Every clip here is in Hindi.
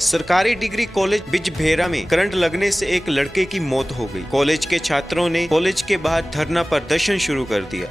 सरकारी डिग्री कॉलेज बिजभेरा में करंट लगने से एक लड़के की मौत हो गई। कॉलेज के छात्रों ने कॉलेज के बाहर धरना प्रदर्शन शुरू कर दिया।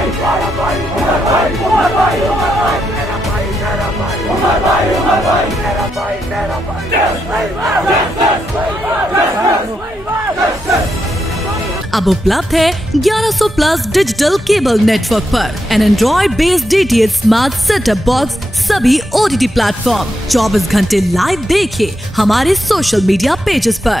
अब उपलब्ध है 1100 प्लस डिजिटल केबल नेटवर्क पर। An android based DTH smart setup box सभी ओटीटी प्लेटफॉर्म 24 घंटे लाइव देखिए हमारे सोशल मीडिया पेजेस पर।